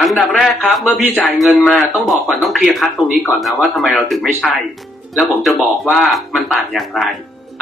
อันดับแรกครับ เมื่อพี่จ่ายเงินมาต้องบอกก่อนต้องเคลียร์คัดตรงนี้ก่อนนะว่าทำไมเราถึงไม่ใช่ แล้วผมจะบอกว่ามันต่างอย่างไร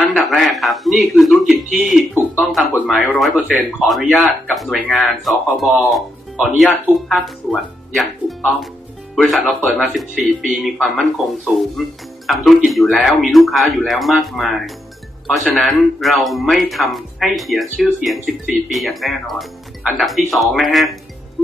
อันดับแรกครับ นี่คือธุรกิจที่ถูกต้องตามกฎหมายร้อยเปอร์เซ็นขออนุญาตกับหน่วยงานสคบขออนุญาตทุกภาคส่วนอย่างถูกต้อง บริษัทเราเปิดมา 14 ปีมีความมั่นคงสูงทำธุรกิจอยู่แล้วมีลูกค้าอยู่แล้วมากมาย เพราะฉะนั้นเราไม่ทำให้เสียชื่อเสียง 14 ปีอย่างแน่นอน อันดับที่ 2 นะฮะ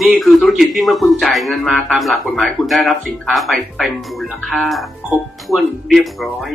นี่คือธุรกิจที่เมื่อคุณจ่ายเงินมาตามหลักกฎหมายคุณได้รับสินค้าไปเต็มมูลค่า ครบถ้วนเรียบร้อย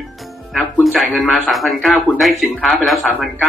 นะคุณจ่ายเงินมา 3,900 คุณได้สินค้าไปแล้ว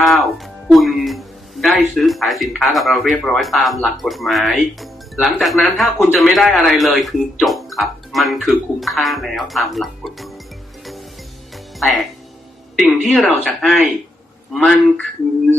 3,900 คุณได้ซื้อขายสินค้ากับเราเรียบร้อยตามหลักกฎหมาย หลังจากนั้นถ้าคุณจะไม่ได้อะไรเลยคือจบครับ มันคือคุ้มค่าแล้วตามหลักกฎหมายแต่สิ่งที่เราจะให้มันคือ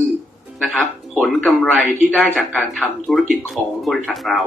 นะครับ ลกำไรที่ได้จากการทำธุรกิจของบริษัทเรา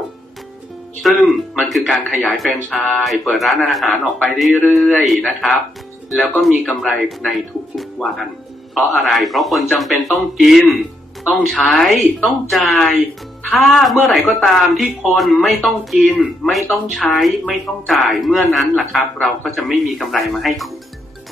ซึ่งมันคือการขยายแฟรนไชส์เปิดร้านอาหารออกไปเรื่อยๆนะครับ แล้วก็มีกำไรในทุกๆวัน เพราะอะไร เพราะคนจำเป็นต้องกิน ต้องใช้ ต้องจ่าย ถ้าเมื่อไหร่ก็ตามที่คนไม่ต้องกิน ไม่ต้องใช้ ไม่ต้องจ่ายเมื่อนั้นล่ะครับ เราก็จะไม่มีกำไรมาให้คุณ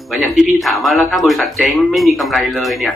เหมือนอย่างที่พี่ถามว่าแล้วถ้าบริษัทเจ๊งไม่มีกำไรเลยเนี่ย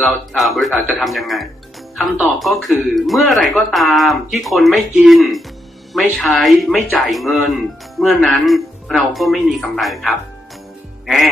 เราบริษัทจะทำยังไง คำตอบก็คือเมื่อไหร่ก็ตามที่คนไม่กิน ไม่ใช้ไม่จ่ายเงิน เมื่อนั้นเราก็ไม่มีกำไรครับแน่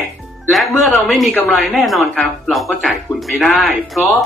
และเมื่อเราไม่มีกำไรแน่นอนครับ เราก็จ่ายคุณไม่ได้ เพราะ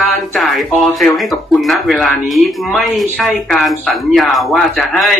การจ่ายออเซลให้กับคุณณเวลานี้ไม่ใช่การสัญญาว่าจะให้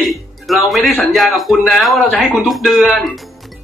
เราไม่ได้สัญญากับคุณนะว่าเราจะให้คุณทุกเดือน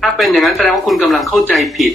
ถ้าเป็นอย่างนั้นแสดงว่าคุณกำลังเข้าใจผิด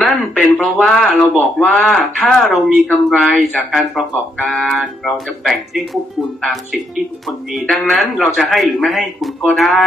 นั่นเป็นเพราะว่าเราบอกว่าถ้าเรามีกำไรจากการประกอบการ เราจะแบ่งให้พวกคุณตามสิทธิ์ที่ทุกคนมี ดังนั้นเราจะให้หรือไม่ให้คุณก็ได้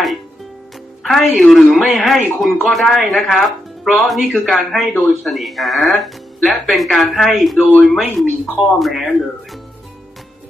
ให้หรือไม่ให้คุณก็ได้นะครับ เพราะนี่คือการให้โดยเสน่หา และเป็นการให้โดยไม่มีข้อแม้เลย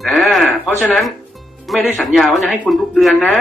นะเพราะฉะนั้นไม่ได้สัญญาว่าจะให้คุณทุกเดือนนะ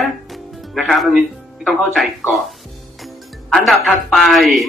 นะครับ อันนี้ต้องเข้าใจก่อน อันดับถัดไป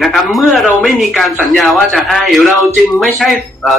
นะครับ เมื่อเราไม่มีการสัญญาว่าจะให้ เราจึงไม่ใช่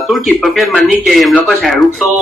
ธุรกิจประเภทมันนี่เกม แล้วก็แชร์ลูกโซ่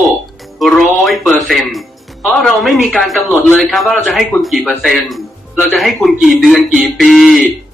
ร้อยเปอร์เซ็นต์เพราะเราไม่มีการกำหนดเลยครับว่าเราจะให้คุณกี่เปอร์เซ็นต์ เราจะให้คุณกี่เดือนกี่ปี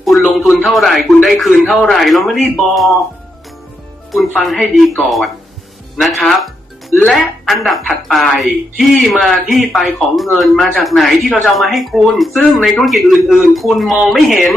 คุณลงทุนเท่าไหร่ คุณได้คืนเท่าไหร่ เราไม่ได้บอก คุณฟังให้ดีก่อนนะครับ และอันดับถัดไปที่มาที่ไปของเงินมาจากไหนที่เราจะเอามาให้คุณ ซึ่งในธุรกิจอื่น ๆ คุณมองไม่เห็น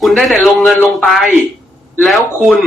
คุณได้แต่ลงเงินลงไป แล้วคุณ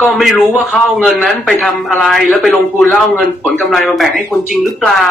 ก็ไม่รู้ว่าเขาเอาเงินนั้นไปทำอะไร แล้วไปลงทุนแล้วเอาเงินผลกำไรมาแบ่งให้คุณจริงหรือเปล่า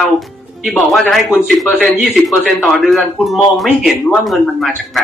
ที่บอกว่าจะให้คุณ 10% 20%ต่อเดือน คุณมองไม่เห็นว่าเงินมันมาจากไหน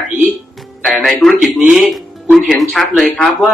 แต่ในธุรกิจนี้คุณเห็นชัดเลยครับว่า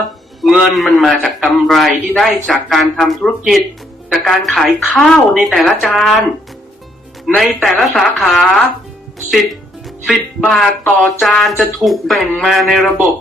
เงินมันมาจากกำไรที่ได้จากการทำธุรกิจ จากการขายข้าวในแต่ละจาน ในแต่ละสาขาสิบ สิบบาทต่อจานจะถูกแบ่งมาในระบบ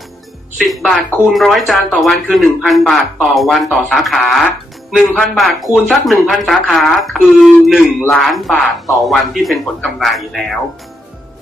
สิบบาทคูณร้อยจานต่อวันคือหนึ่งพันบาทต่อวันต่อสาขาหนึ่งพันบาทคูณสักหนึ่งพันสาขาคือหนึ่งล้านบาทต่อวันที่เป็นผลกำไรแล้ว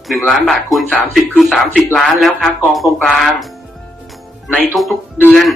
หนึ่งล้านบาทคูณสามสิบคือสามสิบล้านแล้วครับกองตรงกลาง ในทุกๆเดือน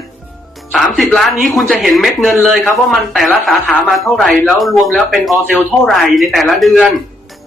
สามสิบล้านนี้คุณจะเห็นเม็ดเงินเลยครับว่ามันแต่ละสาขามาเท่าไหร่แล้วรวมแล้วเป็นออเซลเท่าไหร่ในแต่ละเดือน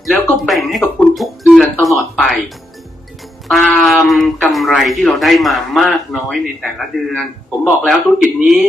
แล้วก็แบ่งให้กับคุณทุกเดือนตลอดไป ตามกำไรที่เราได้มามากน้อยในแต่ละเดือน ผมบอกแล้วธุรกิจนี้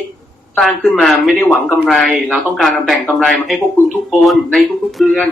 สร้างขึ้นมาไม่ได้หวังกำไร เราต้องการแบ่งกำไรมาให้พวกคุณทุกคนในทุกๆเดือน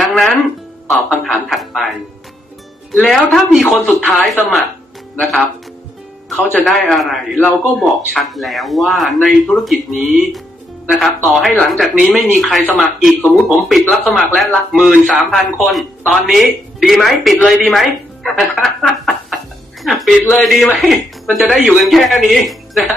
ดังนั้นตอบคำถามถัดไป แล้วถ้ามีคนสุดท้ายสมัครนะครับ เขาจะได้อะไร เราก็บอกชัดแล้วว่าในธุรกิจนี้ นะครับ ต่อให้หลังจากนี้ไม่มีใครสมัครอีกสมมุติผมปิดรับสมัครและละหมื่นสามพันคน ตอนนี้ดีไหมปิดเลยดีไหมปิดเลยดีไหมมันจะได้อยู่กันแค่นี้นะ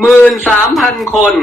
หมื่นสามพันคน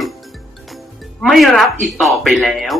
ไม่รับอีกต่อไปแล้ว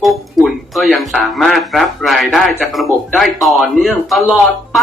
พวกคุณก็ยังสามารถรับรายได้จากระบบได้ต่อเนื่องตลอดไป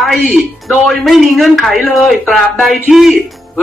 โดยไม่มีเงื่อนไขเลย ตราบใดที่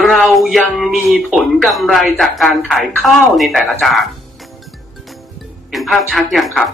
เรายังมีผลกำไรจากการขายข้าวในแต่ละจานเห็นภาพชัดอย่างครับ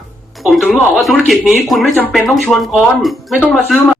ผมถึงบอกว่าธุรกิจนี้คุณไม่จำเป็นต้องชวนคนไม่ต้องมาซื้อมา